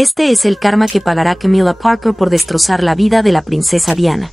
Este es el karma que pagará Camilla Parker por destrozar la vida de la princesa Diana.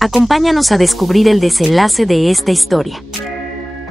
Acompáñanos a descubrir el desenlace de esta historia.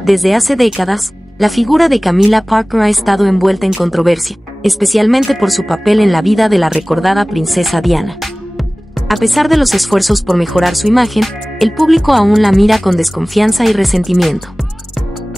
Desde hace décadas, la figura de Camila Parker ha estado envuelta en controversia, especialmente por su papel en la vida de la recordada princesa Diana. A pesar de los esfuerzos por mejorar su imagen, el público aún la mira con desconfianza y resentimiento.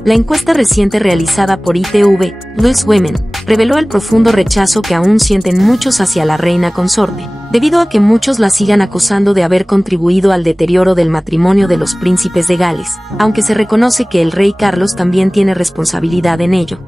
La encuesta reciente realizada por ITV, Louis Women, reveló el profundo rechazo que aún sienten muchos hacia la reina consorte, debido a que muchos la sigan acusando de haber contribuido al deterioro del matrimonio de los príncipes de Gales, aunque se reconoce que el rey Carlos también tiene responsabilidad en ello.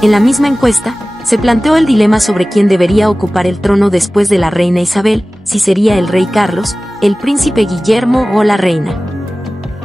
En la misma encuesta, se planteó el dilema sobre quién debería ocupar el trono después de la reina Isabel, si sería el rey Carlos, el príncipe Guillermo o la reina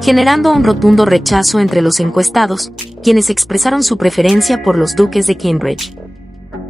generando un rotundo rechazo entre los encuestados, quienes expresaron su preferencia por los duques de Cambridge.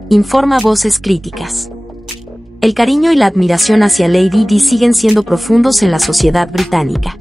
Informa voces críticas. El cariño y la admiración hacia Lady Di siguen siendo profundos en la sociedad británica.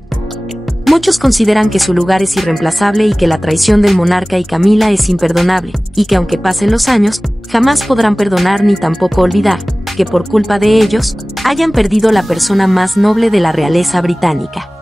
Muchos consideran que su lugar es irreemplazable y que la traición del monarca y Camila es imperdonable, y que aunque pasen los años, jamás podrán perdonar ni tampoco olvidar, que por culpa de ellos, hayan perdido la persona más noble de la realeza británica.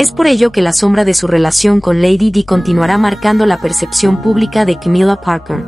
Es por ello que la sombra de su relación con Lady Di continuará marcando la percepción pública de Camilla Parker.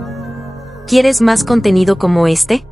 ¿Quieres más contenido como este?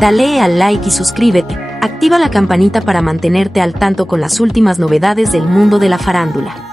Dale al like y suscríbete. Activa la campanita para mantenerte al tanto con las últimas novedades del mundo de la farándula.